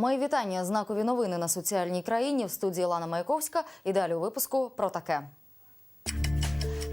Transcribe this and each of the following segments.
Мої вітання. Знакові новини на соціальній країні в студії Лана Маяковська. І далі у випуску про таке.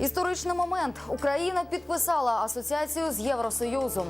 Історичний момент. Україна підписала асоціацію з Євросоюзом.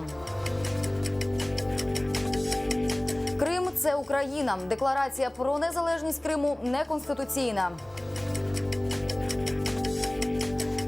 Крим це Україна. Декларація про незалежність Криму неконституційна.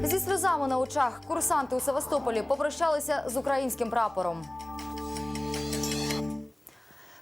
Зі сльозами на очах курсанти у Севастополі попрощалися з українським прапором.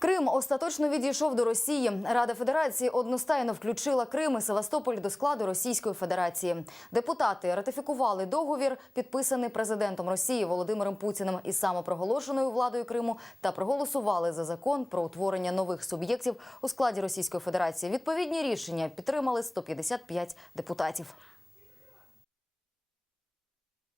Крим остаточно відійшов до Росії. Рада Федерації одностайно включила Крим і Севастополь до складу Російської Федерації. Депутати ратифікували договір, підписаний президентом Росії Володимиром Путіним із самопроголошеною владою Криму, та проголосували за закон про утворення нових суб'єктів у складі Російської Федерації. Відповідні рішення підтримали 155 депутатів.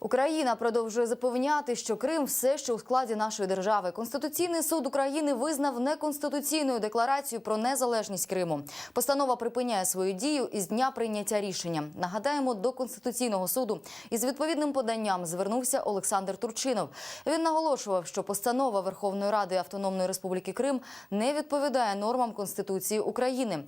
Україна продовжує запевняти, що Крим все ще у складі нашої держави. Конституційний суд України визнав неконституційною декларацію про незалежність Криму. Постанова припиняє свою дію із дня прийняття рішення. Нагадаємо, до конституційного суду із відповідним поданням звернувся Олександр Турчинов. Він наголошував, що постанова Верховної Ради Автономної Республіки Крим не відповідає нормам Конституції України.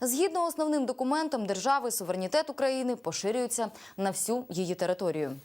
Згідно основним документам держави, суверенітет України поширюється на всю її територію.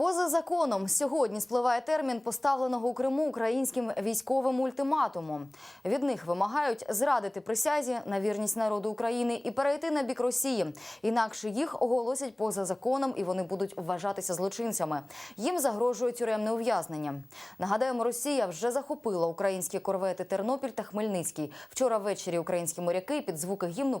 Поза законом сьогодні спливає термін поставленого у Криму українським військовим ультиматумом. Від них вимагають зрадити присязі на вірність народу України і перейти на бік Росії. Інакше їх оголосять поза законом і вони будуть вважатися злочинцями. Їм загрожує тюремне ув'язнення. Нагадаємо, Росія вже захопила українські корвети Тернопіль та Хмельницький. Вчора ввечері українські моряки під звуки гімну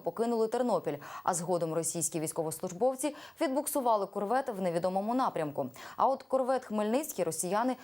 покинули Тернопіль. А згодом російські військовослужбовці відбуксували корвет в невідомому напрямку. А от корвет Хмельницький росіяни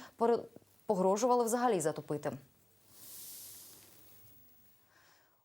погрожували взагалі затопити.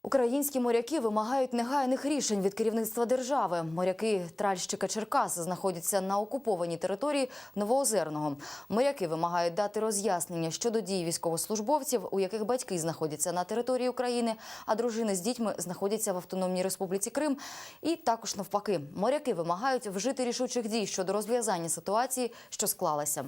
Українські моряки вимагають негайних рішень від керівництва держави. Моряки тральщика Черкас знаходяться на окупованій території Новоозерного. Моряки вимагають дати роз'яснення щодо дій військовослужбовців, у яких батьки знаходяться на території України, а дружини з дітьми знаходяться в Автономній Республіці Крим. І також навпаки, моряки вимагають вжити рішучих дій щодо розв'язання ситуації, що склалася.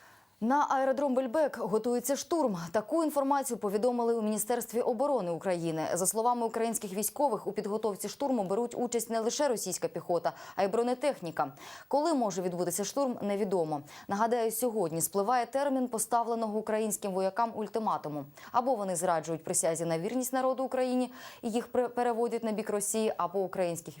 На аеродром Бельбек готується штурм. Таку інформацію повідомили у міністерстві оборони України. За словами українських військових, у підготовці штурму беруть участь не лише російська піхота, а й бронетехніка. Коли може відбутися штурм, невідомо. Нагадаю, сьогодні спливає термін поставленого українським воякам ультиматуму. Або вони зраджують присязі на вірність народу Україні і їх переводять на бік Росії, або українських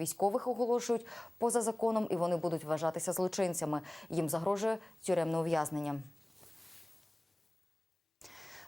військових оголошують поза законом, і вони будуть вважатися злочинцями. Їм загрожує тюремне ув'язнення.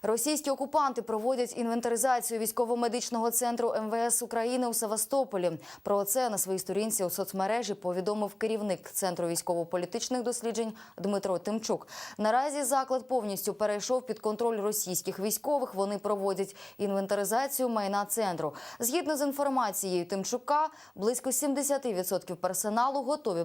Російські окупанти проводять інвентаризацію військово-медичного центру МВС України у Севастополі. Про це на своїй сторінці у соцмережі повідомив керівник центру військово-політичних досліджень Дмитро Тимчук. Наразі заклад повністю перейшов під контроль російських військових. Вони проводять інвентаризацію майна центру. Згідно з інформацією Тимчука, близько 70% персоналу готові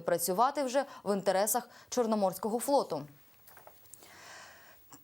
працювати вже в інтересах Чорноморського флоту.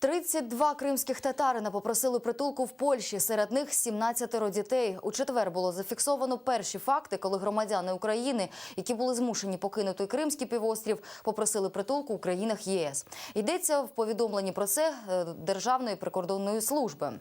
32 кримських татарина попросили притулку в Польщі. Серед них 17 дітей. У четвер було зафіксовано перші факти, коли громадяни України, які були змушені покинути Кримський півострів, попросили притулку у країнах ЄС. Йдеться в повідомленні про це е, Державної прикордонної служби.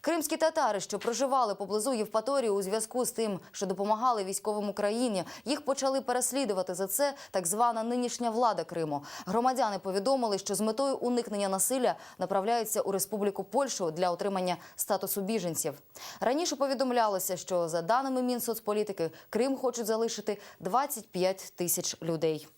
Кримські татари, що проживали поблизу Євпаторії у зв'язку з тим, що допомагали військовим Україні, їх почали переслідувати за це так звана нинішня влада Криму. Громадяни повідомили, що з метою уникнення насилля направляються у Республіку Польщу для отримання статусу біженців. Раніше повідомлялося, що за даними Мінсоцполітики, Крим хочуть залишити 25 тисяч людей.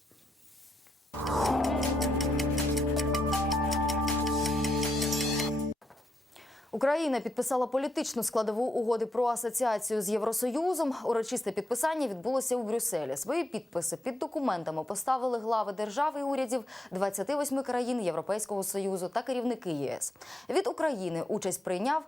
Україна підписала політичну складову угоди про асоціацію з Євросоюзом. Урочисте підписання відбулося у Брюсселі. Свої підписи під документами поставили глави держав і урядів 28 країн Європейського союзу та керівники ЄС. Від України участь прийняв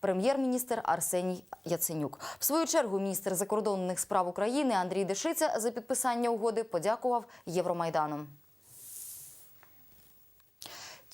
прем'єр-міністр Арсеній Яценюк. В свою чергу міністр закордонних справ України Андрій Дешиця за підписання угоди подякував Євромайдану.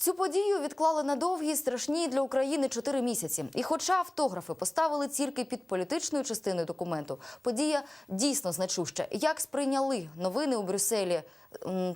Цю подію відклали на довгі, страшні для України чотири місяці. І хоча автографи поставили тільки під політичною частиною документу, подія дійсно значуща. Як сприйняли новини у Брюсселі,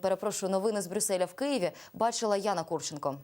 перепрошую, новини з Брюсселя в Києві, бачила Яна Курченко.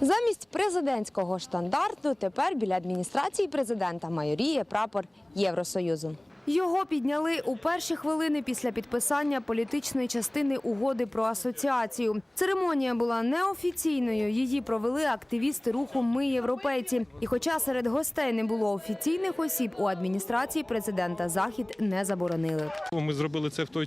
Замість президентського штандарту тепер біля адміністрації президента майоріє прапор Євросоюзу. Його підняли у перші хвилини після підписання політичної частини угоди про асоціацію. Церемонія була неофіційною. Її провели активісти руху Ми європейці. І хоча серед гостей не було офіційних осіб, у адміністрації президента захід не заборонили. Ми зробили це в той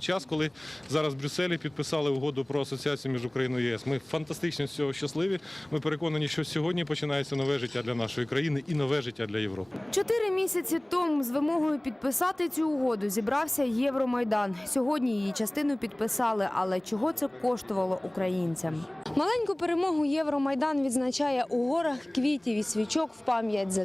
час, коли зараз в Брюсселі підписали угоду про асоціацію між Україною і ЄС. Ми фантастично з цього щасливі. Ми переконані, що сьогодні починається нове життя для нашої країни і нове життя для Європи. Чотири місяці тому з вимогою підписати цю угоду зібрався Євромайдан. Сьогодні її частину підписали, але чого це коштувало українцям? Маленьку перемогу Євромайдан відзначає у горах квітів і свічок в пам'ять за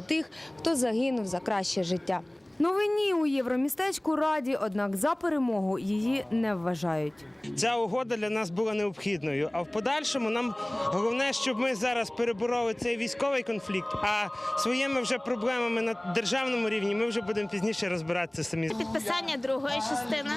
тих, хто загинув за краще життя. Новині у Євромістечку раді, однак за перемогу її не вважають. Ця угода для нас була необхідною. А в подальшому нам головне, щоб ми зараз перебороли цей військовий конфлікт. А своїми вже проблемами на державному рівні ми вже будемо пізніше розбиратися самі. підписання другої частини.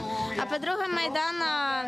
А по-друге, Майдан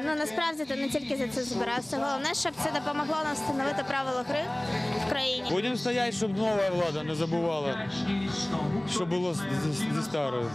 ну насправді то не тільки за це збирався. Головне, щоб це допомогло нам встановити правила гри в країні. Будемо стояти, щоб нова влада не забувала, що було зі старою.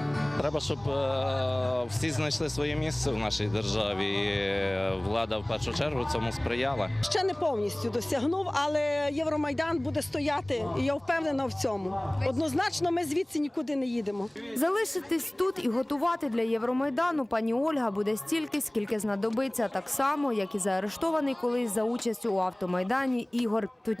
Треба, щоб е, всі знайшли своє місце в нашій державі. І е, влада в першу чергу цьому сприяла. ще не повністю досягнув, але Євромайдан буде стояти, і я впевнена в цьому. Однозначно, ми звідси нікуди не їдемо. Залишитись тут і готувати для Євромайдану пані Ольга буде стільки, скільки знадобиться, так само, як і заарештований колись за участь у автомайдані Ігор. Тут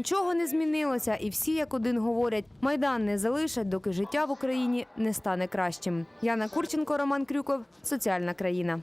нічого не змінилося, і всі як один говорять, майдан не залишать, доки життя в Україні не стане кращим. Яна Курченко, Роман Крюков, соціальна країна.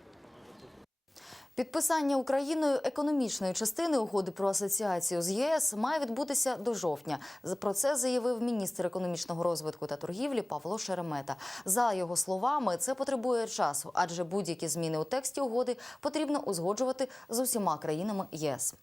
Підписання Україною економічної частини угоди про асоціацію з ЄС має відбутися до жовтня. Про це заявив міністр економічного розвитку та торгівлі Павло Шеремета. За його словами, це потребує часу, адже будь-які зміни у тексті угоди потрібно узгоджувати з усіма країнами ЄС.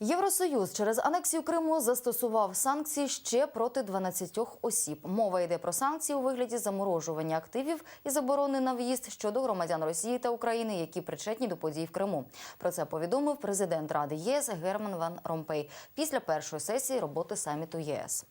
Євросоюз через анексію Криму застосував санкції ще проти 12 осіб. Мова йде про санкції у вигляді заморожування активів і заборони на в'їзд щодо громадян Росії та України, які причетні до подій в Криму. Про це повідомив президент Ради ЄС Герман Ван Ромпей після першої сесії роботи саміту ЄС.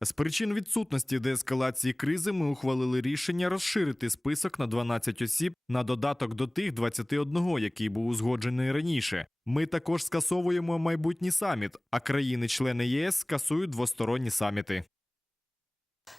З причин відсутності деескалації кризи ми ухвалили рішення розширити список на 12 осіб на додаток до тих 21, який був узгоджений раніше. Ми також скасовуємо майбутній саміт, а країни-члени ЄС скасують двосторонні саміти.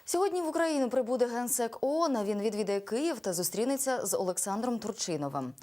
Сьогодні в Україну прибуде генсек ООН. Він відвідає Київ та зустрінеться з Олександром Турчиновим.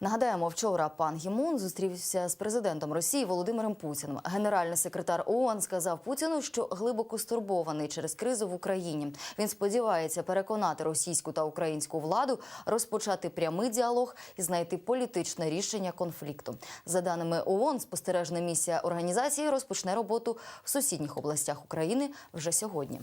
Нагадаємо, вчора пан Гімун зустрівся з президентом Росії Володимиром Путіним. Генеральний секретар ООН сказав Путіну, що глибоко стурбований через кризу в Україні. Він сподівається переконати російську та українську владу розпочати прямий діалог і знайти політичне рішення конфлікту. За даними ООН, спостережна місія організації розпочне роботу в сусідніх областях України вже сьогодні.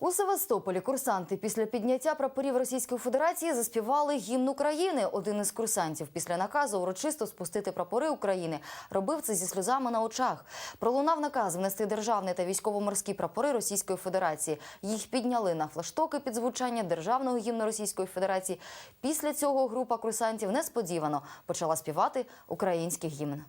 У Севастополі курсанти після підняття прапорів Російської Федерації заспівали гімн України. Один із курсантів після наказу урочисто спустити прапори України робив це зі сльозами на очах. Пролунав наказ внести державний та військово-морські прапори Російської Федерації. Їх підняли на флаштоки під звучання державного гімну Російської Федерації. Після цього група курсантів несподівано почала співати український гімн.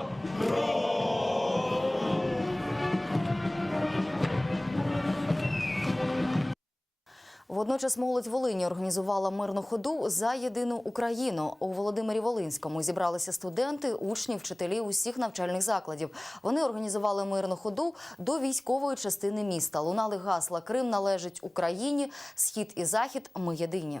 Водночас молодь Волині організувала мирну ходу за єдину Україну. У Володимирі Волинському зібралися студенти, учні, вчителі усіх навчальних закладів. Вони організували мирну ходу до військової частини міста. Лунали гасла Крим належить Україні, схід і захід. Ми єдині.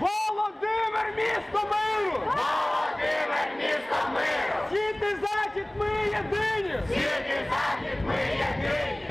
Володимир місто миру! Володимир місто миру! Схід і захід ми єдині! Схід і захід ми єдині!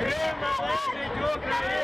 Крим належить Україні!